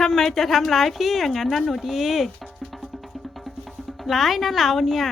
ทำไมจะทำร้ายพี่อย่างนั้นนะหนูดี ร้ายนะเราเนี่ย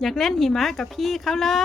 อยากเล่นหิมะกับพี่เขาเลย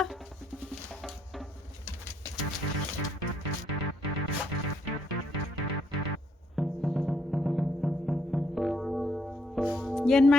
เย็นไหม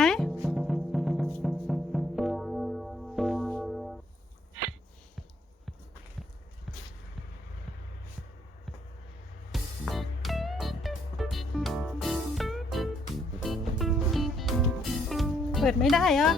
เปิดไม่ได้เหรอ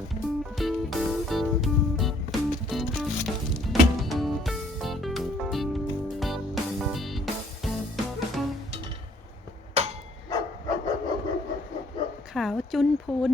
ขาวจุนพูน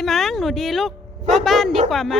ม่ไปมั้งหนูดีลูกเฝ้าบ้านดีกว่าไหม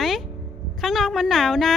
ข้างนอกมันหนาวนะ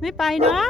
ไม่ไปเนาะ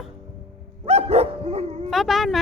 เฝ้าบ้านไหม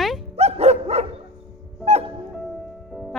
ไป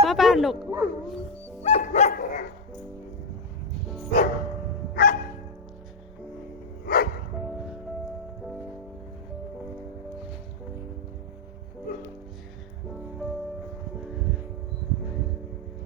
เฝ้าบ้านลูก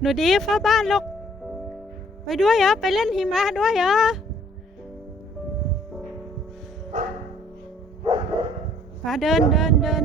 หนูดีเฝ้าบ้านลูกไปด้วยเหรอ ไปเล่นหิมะด้วยเหรอพาเดินเดินเดิน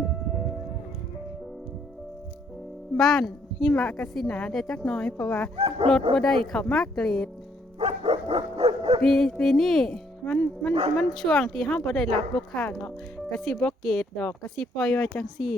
บ้านหิมะกสิหนาได้จักน้อย เพราะว่ารถบ่ได้เขามากเกรดปีปีนี้มันมันมันช่วงที่เฮาบ่ได้รับลูกค้าเนาะกสิบ่เกรดดอกกสิปล่อยไว้จังซี่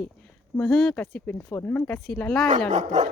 มือฮื้อกสิเป็นฝนมันกสิละลายแล้วล่ะจ้ะ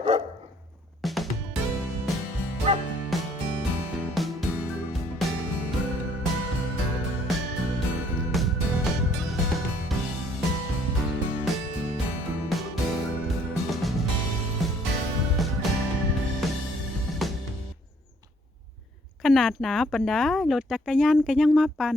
ขนาดหนาปันได้รถจักรยานก็ยังมาปัน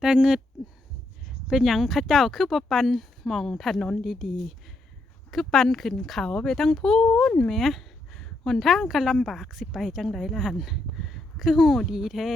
แต่เงึดเป็นอย่างข้าเจ้าคือประปันหมองถนนดีๆ คือปันขึ้นเขาไปทั้งพูนแหมหนทางก็ลำบากสิไปจังไดล่ะหันคือหูดีแท้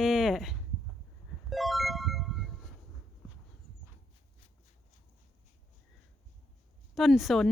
ต้นสน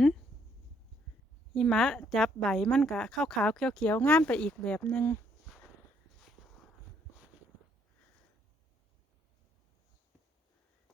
หิมะจับใบมันก็ขาวขาวๆเขียวๆงามไปอีกแบบหนึ่ง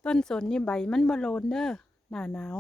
ต้นสนนี่ใบมันบโลนเด้อหน้าหนาว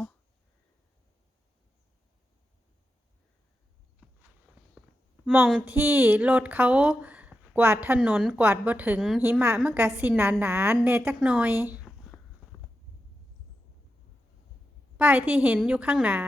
มองที่รถเขากวาดถนนกวาดบ่ถึงหิมะมันก็สิหนาหนาแน่จักหน่อย ป้ายที่เห็นอยู่ข้างหน้า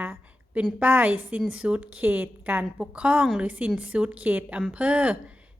เป็นป้ายสิ้นสุดเขตการปกครองหรือสิ้นสุดเขตอำเภอ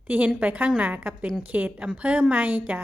ที่เห็นไปข้างหน้าก็เป็นเขตอำเภอใหม่จ้ะ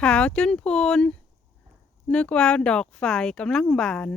ขาวจุนพูน นึกว่าดอกฝ่ายกำลังบาน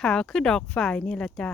ขาวคือดอกฝ่ายนี่ละจ้ะ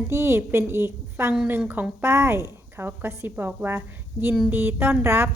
อันนี้เป็นอีกฟังหนึ่งของป้าย เขาก็สิบอกว่า ยินดีต้อนรับ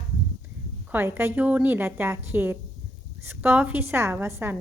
ข่อยกระยูนี่ละจากเขต สกอฟิสาวสัน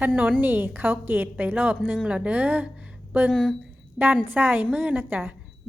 ถนนนี่เขาเกตไปรอบหนึงแล้วเด้อเบิงด้านซ้ายมือนะจ๊ะ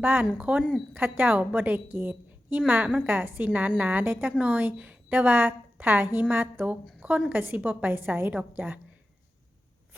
บ้านคนข้าเจ้าบ่ได้เกตหิมะมันก็สิหนาหนาได้จักหน่อย แต่ว่าถ้าหิมะตกคนก็สิบ่ไปไสดอกจ้ะ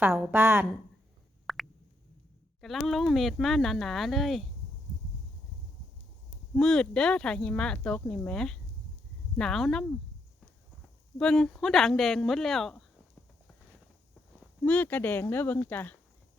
ฝ้าบ้านกำลังลงเมตรมาหนาๆเลย มืดเด้อถ้าหิมะตกนี่แหมหนาวน้ำเบิ่งหูด่างแดงหมดแล้ว มือกระแดงเด้อเบิ่งจ้ะ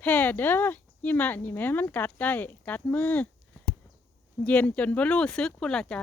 แพ้เด้อหิมะนี่แหมมันกัดได้กัดมือ เย็นจนบ่รู้สึกพุ่นละจ้ะ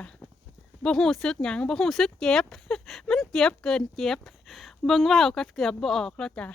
บ่ฮู้สึกหยังบ่ฮู้สึกเจ็บ มันเจ็บเกินเจ็บ เบิ่งว่าวก็เกือบบ่ออกแล้วจ้ะ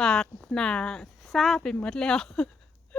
ปากหน้าซ่าไปหมดแล้ว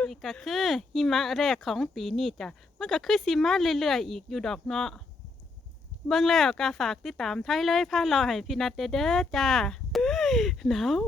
นี่ก็คือหิมะแรกของปีนี้จ้ะมันก็คือสิมาเรื่อยๆอีกอยู่ดอกเนาะเบิ่งแล้วก็ฝากติดตามไทยเลยพาเราให้พี่นัดเด้อๆจ้าหนาว